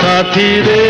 সাথী রে।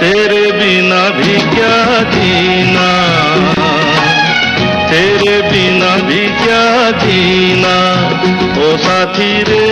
তেরে বিনা ভি ক্যা জিনা তেরে বিনা ভি ক্যা জিনা ও সাথী রে।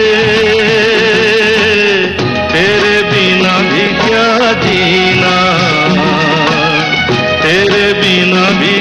তেরে বিনা ভি ক্যা জিনা তেরে বিনা ভি